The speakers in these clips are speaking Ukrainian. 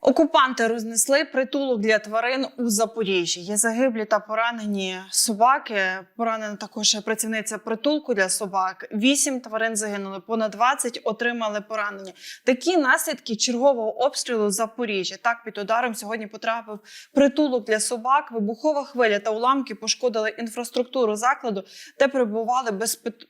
Окупанти рознесли притулок для тварин у Запоріжжі. Є загиблі та поранені собаки. Поранена також працівниця притулку для собак. Вісім тварин загинули, понад 20 отримали поранення. Такі наслідки чергового обстрілу Запоріжжя. Так під ударом сьогодні потрапив притулок для собак. Вибухова хвиля та уламки пошкодили інфраструктуру закладу, де перебували безпит-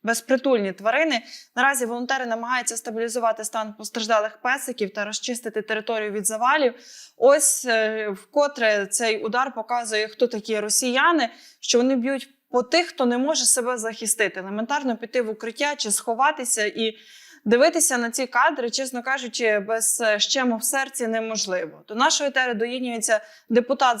безпритульні тварини. Наразі волонтери намагаються стабілізувати стан постраждалих песиків та розчистити територію від завалів. Ось е, вкотре цей удар показує, хто такі росіяни, що вони б'ють по тих, хто не може себе захистити, елементарно піти в укриття чи сховатися і. Дивитися на ці кадри, чесно кажучи, без е, щему в серці неможливо. До нашої етери доєднюється депутат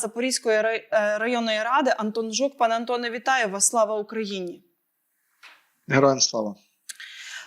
Запорізької е, районної ради Антон Жук. Пане Антоне, вітаю вас! Слава Україні! Героям слава.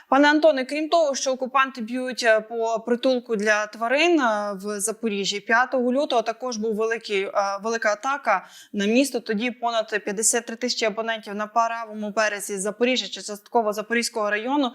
Пане Антоне, крім того, що окупанти б'ють е, по притулку для тварин е, в Запоріжжі, 5 лютого також був великий, е, велика атака на місто. Тоді понад 53 тисячі абонентів на правому березі Запоріжжя чи частково Запорізького району.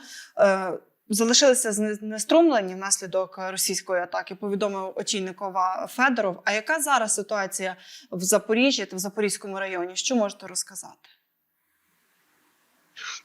Залишилися знеструмлені внаслідок російської атаки. Повідомив очільник ОВА Федоров. А яка зараз ситуація в Запоріжжі та в Запорізькому районі? Що можете розказати?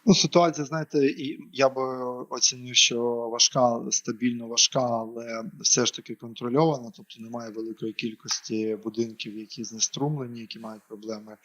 Ну, ситуація, знаєте, і я би оцінив, що важка, стабільно важка, але все ж таки контрольована. Тобто немає великої кількості будинків, які знеструмлені, які мають проблеми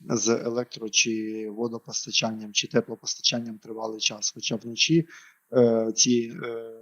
з електро чи водопостачанням, чи теплопостачанням тривалий час. Хоча вночі е, ці е,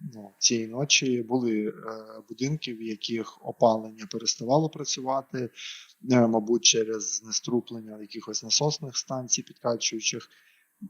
ну, цієї ночі були е, будинки, в яких опалення переставало працювати, е, мабуть, через знеструплення якихось насосних станцій, підкачуючих.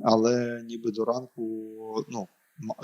Але ніби до ранку, ну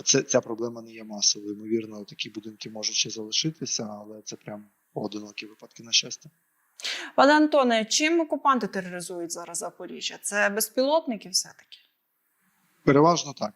це ця проблема не є масовою. Ймовірно, такі будинки можуть ще залишитися, але це прям поодинокі випадки на щастя. Пане Антоне, чим окупанти тероризують зараз Запоріжжя? Це безпілотники все-таки? Переважно так.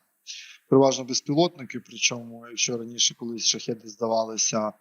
Переважно безпілотники. Причому, якщо раніше колись шахеди здавалися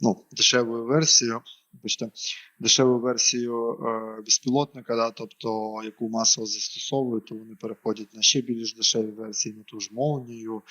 ну, дешевою версією, бачите, дешевою версією е, безпілотника, да, тобто яку масово застосовують, то вони переходять на ще більш дешеві версії, на ту ж молнію,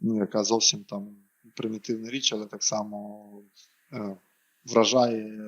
ну, яка зовсім там примітивна річ, але так само е, вражає е,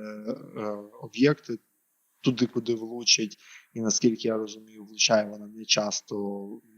е, об'єкти туди, куди влучить. І наскільки я розумію, влучає вона не часто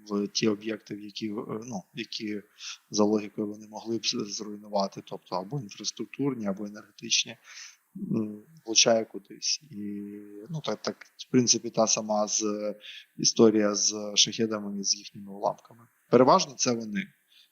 в ті об'єкти, в які, е, ну, які за логікою вони могли б зруйнувати, тобто або інфраструктурні, або енергетичні, влучає кудись. І ну, так, так, в принципі, та сама з історія з шахедами і з їхніми уламками. Переважно це вони.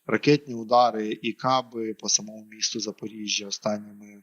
Ракетні удари і каби по самому місту Запоріжжя останніми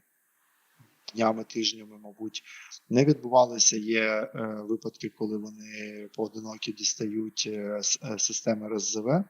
днями, тижнями, мабуть, не відбувалися. Є е, випадки, коли вони поодинокі дістають е, е, системи РСЗВ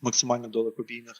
максимально далекобійних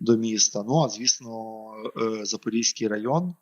до міста. Ну а звісно, Запорізький район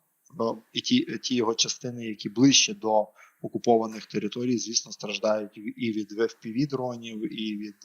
і ті, ті його частини, які ближче до окупованих територій, звісно, страждають і- від fpv дронів, і від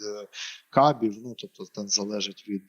кабів. Ну тобто, там залежить від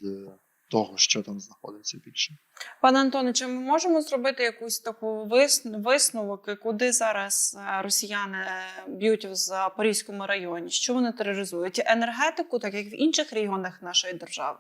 того, що там знаходиться більше. Пане Антоне, чи ми можемо зробити якусь таку вис- висновок, куди зараз е, росіяни е, б'ють в Запорізькому районі? Що вони тероризують? Енергетику, так як в інших регіонах нашої держави?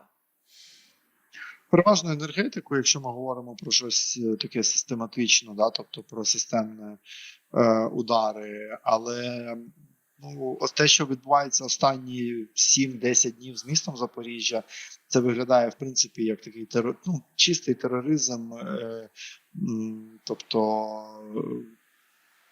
Переважно енергетику, якщо ми говоримо про щось е, таке систематичне, да, тобто про системні е, удари, але ну, от те, що відбувається останні 7-10 днів з містом Запоріжжя, це виглядає в принципі як такий терор, ну, чистий тероризм. Е, м, тобто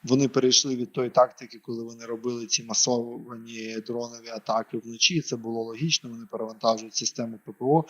вони перейшли від тої тактики, коли вони робили ці масовані дронові атаки вночі. Це було логічно. Вони перевантажують систему ППО,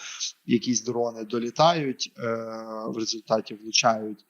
якісь дрони долітають, е, в результаті влучають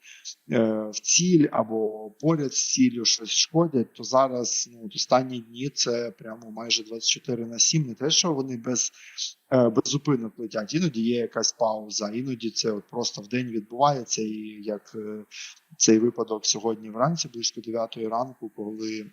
е, в ціль або поряд з ціллю щось шкодять. То зараз ну, останні дні це прямо майже 24 на 7. Не те, що вони без, е, плетять. Іноді є якась пауза, іноді це от просто в день відбувається. І як е, цей випадок сьогодні вранці, близько 9 ранку, коли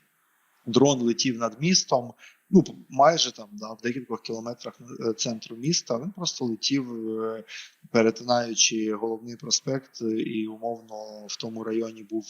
дрон летів над містом. Ну, майже там да, в декількох кілометрах е, центру міста. Він просто летів, е, перетинаючи головний проспект, е, і умовно в тому районі був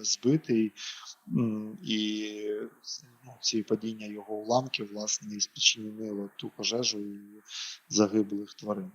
збитий. І ну, ці падіння його уламків власне і спричинило ту пожежу і загиблих тварин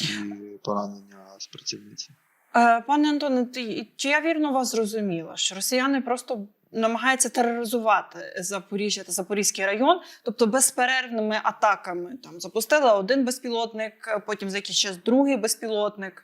і поранення з працівниці. Пане Антоне, чи я вірно вас зрозуміла, що росіяни просто намагаються тероризувати Запоріжжя та Запорізький район, тобто безперервними атаками там запустила один безпілотник, потім за якийсь час другий безпілотник.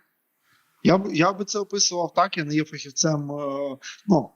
Я б я би це описував так. Я не є фахівцем. е, Ну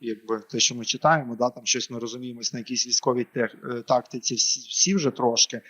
якби те, що ми читаємо, да там щось ми розуміємось на якійсь військовій тех, е, тактиці. Всі, всі вже трошки.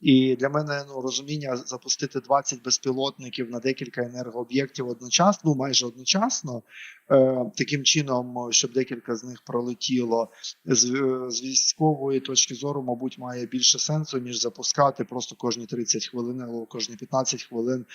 І для мене ну розуміння запустити 20 безпілотників на декілька енергооб'єктів одночасно, ну майже одночасно, е, таким чином, щоб декілька з них пролетіло з, е, з військової точки зору, мабуть, має більше сенсу ніж запускати просто кожні 30 хвилин або кожні 15 хвилин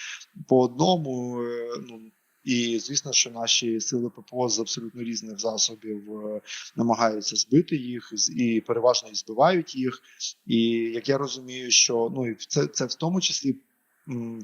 по одному. е, Ну і звісно, що наші сили ППО з абсолютно різних засобів е, намагаються збити їх і переважно і збивають їх. І як я розумію, що ну і це, це в тому числі.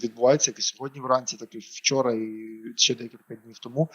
Відбувається як і сьогодні вранці, так і вчора, і ще декілька днів тому.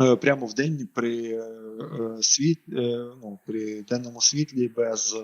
Е, Прямо в день при е, світ, ну, при денному світлі без,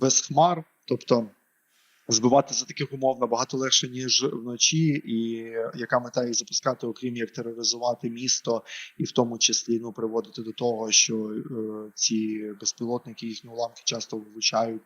без хмар. Тобто збивати за таких умов набагато легше, ніж вночі, і яка мета їх запускати, окрім як тероризувати місто, і в тому числі ну приводити до того, що е, ці безпілотники їхні уламки часто влучають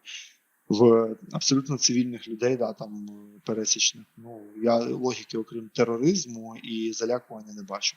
в абсолютно цивільних людей, да там е, пересічних. Ну я логіки, окрім тероризму і залякування, не бачу.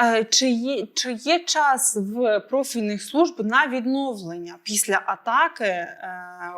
Е, Чи є, чи є час в профільних служб на відновлення після атаки е,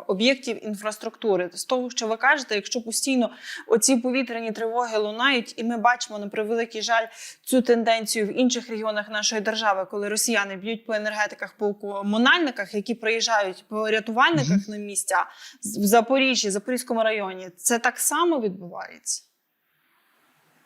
об'єктів інфраструктури? З того, що ви кажете, якщо постійно оці повітряні тривоги лунають, і ми бачимо на превеликий жаль цю тенденцію в інших регіонах нашої держави, коли росіяни б'ють по енергетиках, по комунальниках, які приїжджають по рятувальниках на місця в Запоріжжі, Запорізькому районі, це так само відбувається.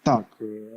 Так, е,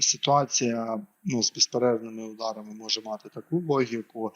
ситуація ну, з безперервними ударами може мати таку логіку.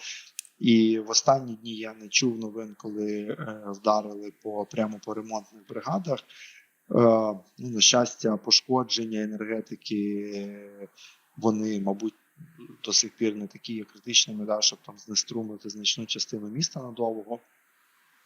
І в останні дні я не чув новин, коли е, вдарили по прямо по ремонтних бригадах. Е, ну, на щастя, пошкодження енергетики, вони, мабуть, до сих пір не такі є критичними, да, щоб там знеструмити значну частину міста надовго.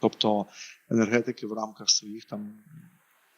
Тобто енергетики в рамках своїх там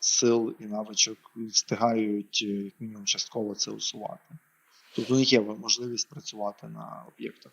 сил і навичок встигають е, як мінімум частково це усувати. Тобто у них є можливість працювати на об'єктах.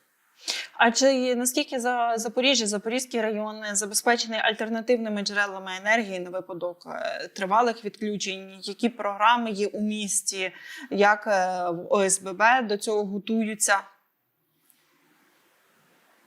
А чи наскільки за Запоріжжя, Запорізький район забезпечений альтернативними джерелами енергії на випадок е, тривалих відключень? Які програми є у місті? Як е, в ОСББ до цього готуються?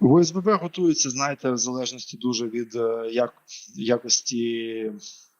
В ОСББ готуються, знаєте, в залежності дуже від як, якості,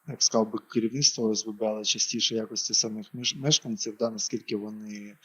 як сказав би, керівництво ОСББ, але частіше якості самих меш- мешканців, да, наскільки вони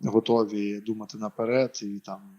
готові думати наперед і там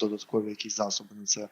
додаткові якісь засоби на це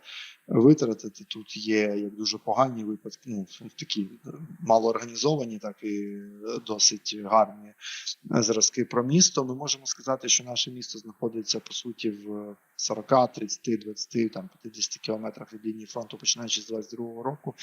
витратити. Тут є як дуже погані випадки, ну такі е, малоорганізовані, так і е, досить гарні е, зразки про місто. Ми можемо сказати, що наше місто знаходиться по суті в 40, 30, 20, там 50 кілометрах від лінії фронту, починаючи з 22 року,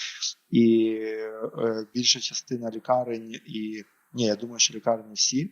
і більша частина лікарень і ні, я думаю, що лікарні всі.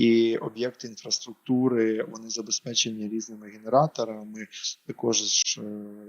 І об'єкти інфраструктури вони забезпечені різними генераторами. Також е,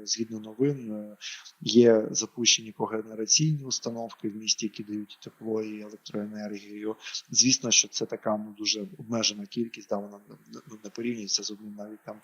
згідно новин е, є запущені когенераційні установки в місті, які дають тепло і електроенергію. Звісно, що це така ну дуже обмежена кількість, да вона ну, не порівнюється з одним навіть там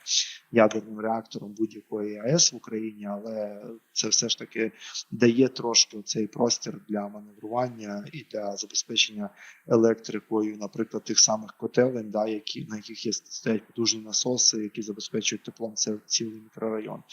ядерним реактором будь-якої АЕС в Україні, але це все ж таки дає трошки цей простір для маневрування і для забезпечення електрикою, наприклад, тих самих котелень, да, які на яких є стоять потужні насоси, які забезпечують теплом це цілий мікрорайон.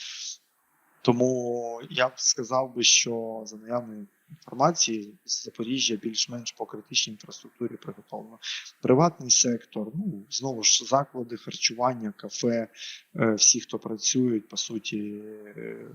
Тому я б сказав би, що за наявною інформації Запоріжжя більш-менш по критичній інфраструктурі приготовлено. Приватний сектор, ну знову ж заклади харчування, кафе, е, всі, хто працюють, по суті, е,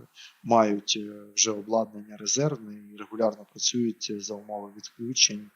мають е, вже обладнання резервне і регулярно працюють за умови відключень.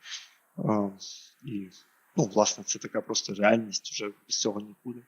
І ну, власне, це така просто реальність, вже без цього нікуди.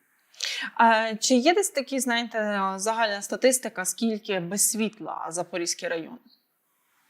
А чи є десь такі, знаєте, загальна статистика, скільки без світла Запорізький район?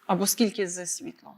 Або скільки зі світлом?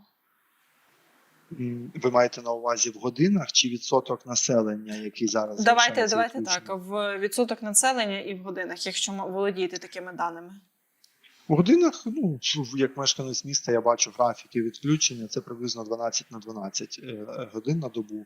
Ви маєте на увазі в годинах чи відсоток населення, який зараз Давайте, давайте так. В відсоток населення і в годинах, якщо володієте такими даними. У годинах, ну, як мешканець міста, я бачу графіки відключення, це приблизно 12 на 12 е, годин на добу.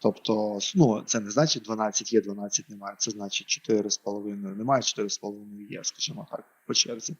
Тобто, ну, це не значить 12 є, 12 немає, це значить 4,5 немає, 4,5 є, скажімо так, по черзі.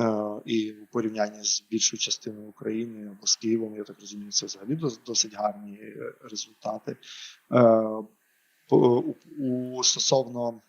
Е, І у порівнянні з більшою частиною України або з Києвом, я так розумію, це взагалі досить гарні е, результати. У стосовно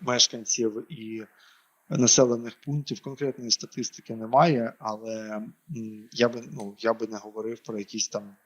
мешканців і населених пунктів конкретної статистики немає, але я би ну я би не говорив про якісь там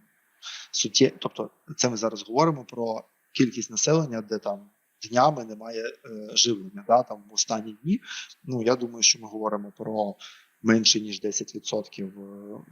суттє. Тобто, це ми зараз говоримо про кількість населення, де там днями немає е, живлення. Да, там в останні дні. Ну я думаю, що ми говоримо про менше ніж 10% е,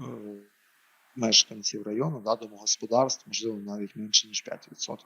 е, мешканців району, да, домогосподарств, можливо, навіть менше ніж 5%.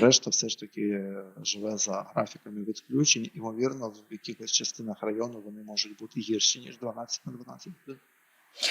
Решта все ж таки е, живе за графіками відключень. Імовірно, в якихось частинах району вони можуть бути гірші, ніж 12 на 12 годин.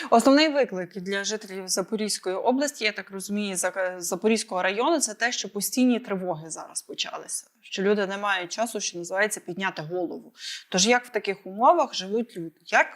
Основний виклик для жителів Запорізької області, я так розумію, за- Запорізького району, це те, що постійні тривоги зараз почалися. Що люди не мають часу, що називається, підняти голову. Тож як в таких умовах живуть люди? Як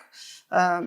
е,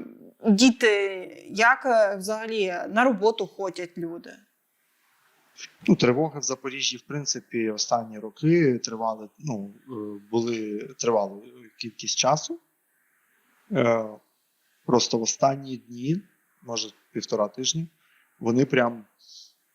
діти, як е, взагалі на роботу ходять люди? Ну, тривоги в Запоріжжі, в принципі, останні роки тривали, ну, е, були тривалу кількість часу. Е, Просто в останні дні, може півтора тижні, вони прям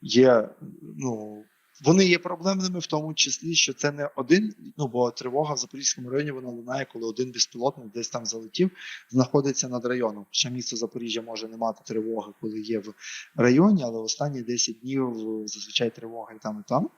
є. Ну, вони є проблемними в тому числі, що це не один. Ну бо тривога в Запорізькому районі вона лунає, коли один безпілотник десь там залетів, знаходиться над районом. Хоча місто Запоріжжя може не мати тривоги, коли є в районі, але останні 10 днів зазвичай тривога і там, і там.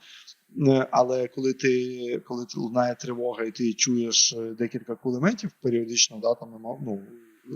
Е, Але коли ти коли лунає тривога, і ти чуєш е, декілька кулеметів періодично, да, там ну, е,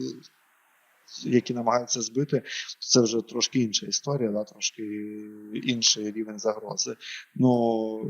які намагаються збити, то це вже трошки інша історія, да, трошки інший рівень загрози. Ну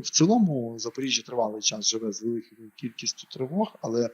в цілому Запоріжжя тривалий час живе з великою кількістю тривог, але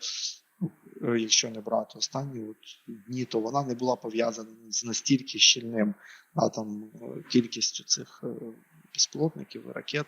ну, е, якщо не брати останні от дні, то вона не була пов'язана з настільки щільним да, там, е, кількістю цих е, безпілотників, ракет.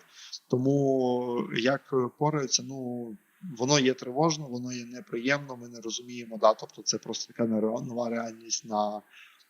Тому як пораються, ну. Воно є тривожно, воно є неприємно. Ми не розуміємо, да, тобто це просто така нова реальність на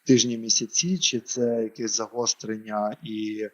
тижні місяці, чи це якесь загострення і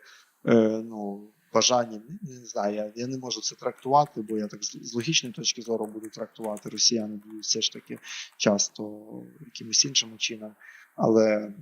е, ну, бажання. Не, знаю, я, я не можу це трактувати, бо я так з, з логічної точки зору буду трактувати. Росіяни будуть все ж таки часто якимось іншим чином. Але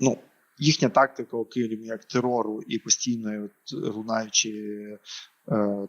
ну, їхня тактика, окрім як терору і постійної от, лунаючі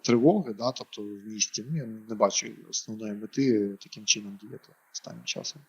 тривоги, да, тобто в місті, ну, я не бачу основної мети таким чином діяти останнім часом.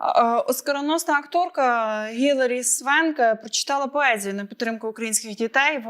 Е, Оскароносна акторка Гіларі Свенк е, прочитала поезію на підтримку українських дітей.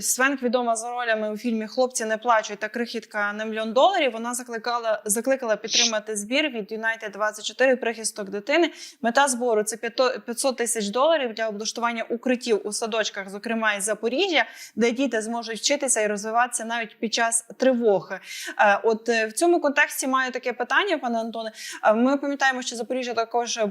Свенк відома за ролями у фільмі Хлопці не плачуть та крихітка на мільйон доларів. Вона закликала закликала підтримати збір від United 24 прихисток дитини. Мета збору це 500 тисяч доларів для облаштування укриттів у садочках, зокрема із Запоріжжя, де діти зможуть вчитися і розвиватися навіть під час тривоги. Е, От в цьому контексті маю таке питання, пане Антоне. Ми пам'ятаємо, що Запоріжжя також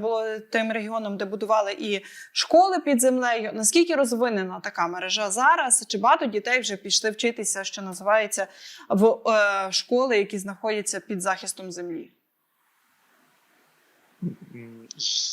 було тим регіоном, де будували і школи під землею. Наскільки розвинена така мережа зараз? Чи багато дітей вже пішли вчитися, що називається в е, школи, які знаходяться під захистом землі?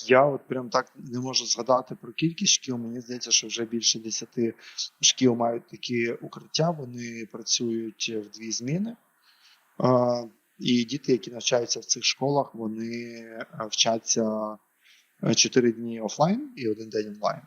Я от прям так не можу згадати про кількість шкіл. Мені здається, що вже більше 10 шкіл мають такі укриття. Вони працюють в дві зміни. І діти, які навчаються в цих школах, вони е, вчаться 4 дні офлайн і один день онлайн.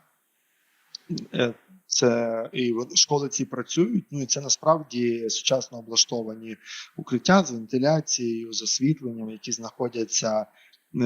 Е, Це і школи ці працюють. Ну і це насправді сучасно облаштовані укриття з вентиляцією, з освітленням, які знаходяться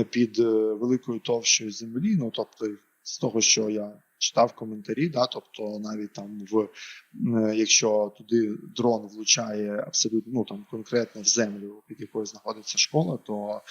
під е, великою товщою землі. Ну тобто, з того, що я читав коментарі, да, тобто навіть там в якщо туди дрон влучає абсолютно ну там конкретно в землю, під якою знаходиться школа, то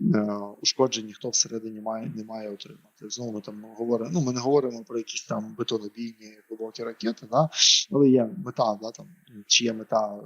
е, ушкоджень ніхто всередині має не має отримати. Знову ми там говоримо. Ну ми не говоримо про якісь там бетонобійні глибокі ракети, да, але є мета, да там чи є мета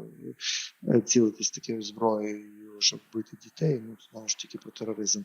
е, цілитись такою зброєю, щоб бити дітей. Ну знову ж таки про тероризм.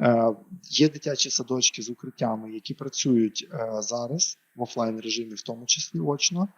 Е, Є дитячі садочки з укриттями, які працюють е, зараз в офлайн режимі, в тому числі очно.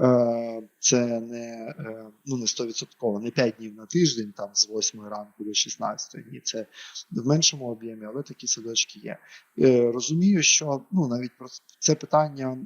Е, Це не е, ну не 100%, не 5 днів на тиждень, там з 8 ранку до 16. Ні, це в меншому об'ємі, але такі садочки є. Е, Розумію, що ну навіть про це питання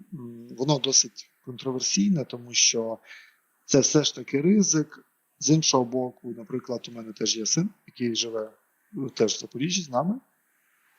воно досить контроверсійне, тому що це все ж таки ризик. З іншого боку, наприклад, у мене теж є син, який живе теж в Запоріжжі з нами,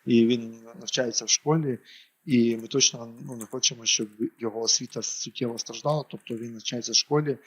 і він навчається в школі. І ми точно ну, не хочемо, щоб його освіта суттєво страждала. Тобто він навчається в школі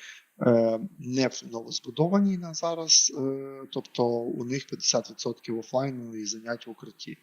е, не в новозбудованій на зараз, е, тобто у них 50% офлайну і занять в укритті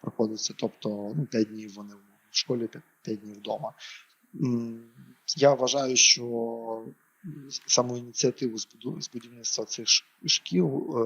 проходиться. Тобто ну, 5 днів вони в школі, 5, 5 днів вдома. Я вважаю, що саму ініціативу з будівництва цих шкіл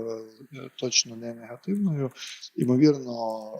е, точно не негативною. Ймовірно,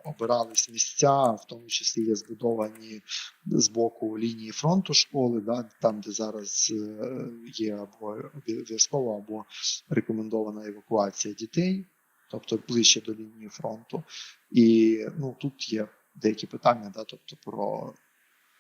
обирались місця, в тому числі є збудовані з боку лінії фронту школи, да, там, де зараз е, є або обов'язкова, або рекомендована евакуація дітей, тобто ближче до лінії фронту. І ну, тут є деякі питання, да, тобто про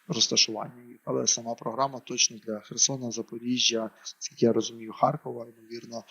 розташування їх. Але сама програма точно для Херсона, Запоріжжя, скільки я розумію, Харкова, ймовірно,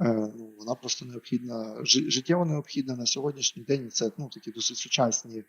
е, ну, вона просто необхідна, життєво необхідна на сьогоднішній день. Це ну, такі досить сучасні.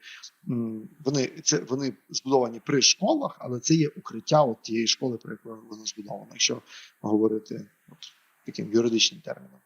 Вони, це, вони збудовані при школах, але це є укриття от тієї школи, про яку воно збудовано, якщо говорити от, таким юридичним терміном.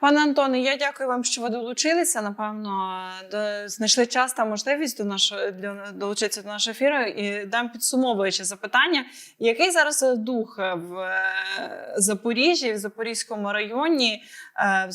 Пане Антоне, я дякую вам, що ви долучилися. Напевно, до, знайшли час та можливість до нашого для, долучитися до нашого ефіру і дам підсумовуючи запитання. Який зараз дух в е, Запоріжжі, в Запорізькому районі, е,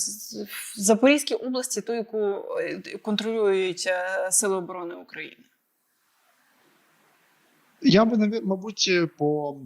в Запорізькій області, ту, яку е, контролюють е, Сили оборони України? Я би мабуть, по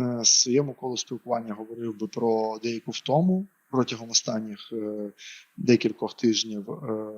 е, своєму колу спілкування говорив би про деяку втому протягом останніх е, декількох тижнів. Е,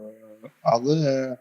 але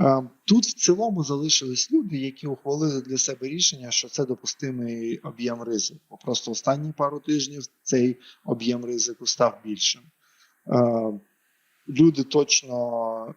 е, тут в цілому залишились люди, які ухвалили для себе рішення, що це допустимий об'єм ризику. Просто останні пару тижнів цей об'єм ризику став більшим. Люди точно.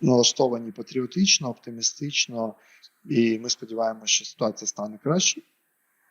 Налаштовані патріотично, оптимістично, і ми сподіваємося, що ситуація стане краще.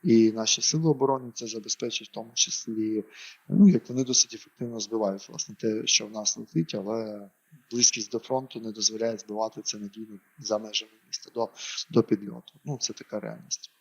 І наші сили оборони це забезпечать, в тому числі, ну як вони досить ефективно збивають власне те, що в нас летить, але близькість до фронту не дозволяє збивати це надійно за межами міста до, до підльоту. Ну це така реальність.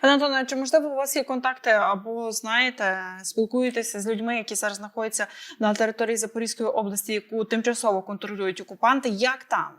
Пане Антоне, чи можливо у вас є контакти або знаєте, спілкуєтеся з людьми, які зараз знаходяться на території Запорізької області, яку тимчасово контролюють окупанти? Як там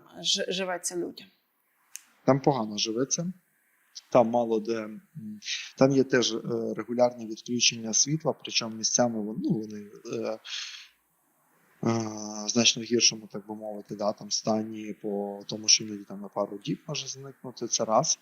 живеться людям? Там погано живеться. Там мало де там є теж е, регулярні відключення світла, причому місцями вони, ну, вони е, е, значно гіршому, так би мовити, да, там стані по тому, що іноді там на пару діб може зникнути. Це раз.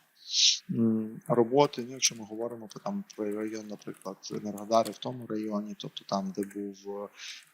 Роботи, ну, якщо ми говоримо про там про район, наприклад, Енергодари в тому районі, тобто там, де був е,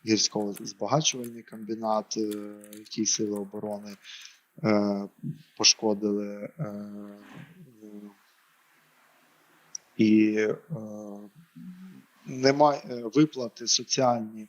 гірсько-збагачувальний комбінат, е, який сили оборони е, пошкодили. Е, і е, немає е, виплати соціальні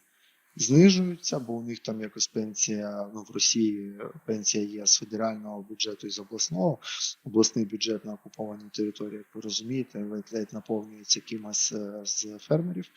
знижуються, бо у них там якось пенсія ну в Росії пенсія є з федерального бюджету і з обласного. Обласний бюджет на окупованій території, як ви розумієте, ледь наповнюється кимось е, з фермерів,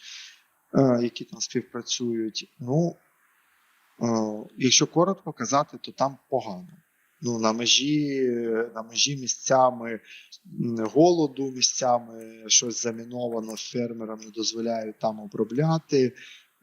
які там співпрацюють. Ну якщо коротко казати, то там погано. Ну, на межі, на межі місцями голоду, місцями щось заміновано фермерам не дозволяють там обробляти,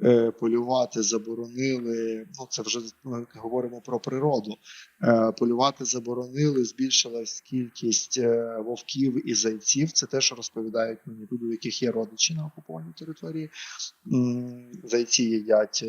е, полювати заборонили. Ну, це вже ми говоримо про природу. Е, полювати заборонили, збільшилась кількість е, вовків і зайців. Це те, що розповідають мені люди, у яких є родичі на окупованій території. Зайці їдять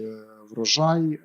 врожай.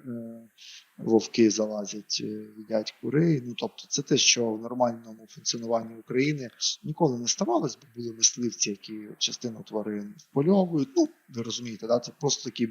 Вовки залазять, е, їдять курей. Ну тобто, це те, що в нормальному функціонуванні України ніколи не ставалось, бо були мисливці, які частину тварин впольовують. Ну, ви розумієте, да? це просто такий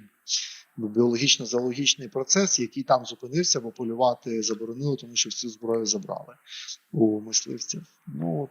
ну, біологічно-зоологічний процес, який там зупинився, бо полювати заборонили, тому що всю зброю забрали у мисливців. Ну,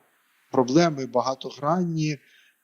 проблеми багатогранні.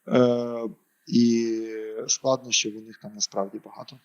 Е- і складнощів у них там насправді багато.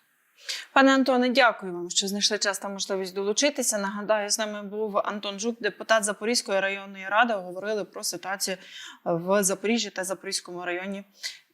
Пане Антоне, дякую вам, що знайшли час та можливість долучитися. Нагадаю, з нами був Антон Жук, депутат Запорізької районної ради. Говорили про ситуацію в Запоріжжі та Запорізькому районі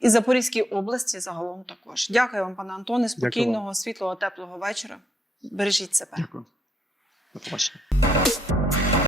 і Запорізькій області загалом також. Дякую вам, пане Антоне. Спокійного, світлого, теплого вечора. Бережіть себе. Дякую. До побачення.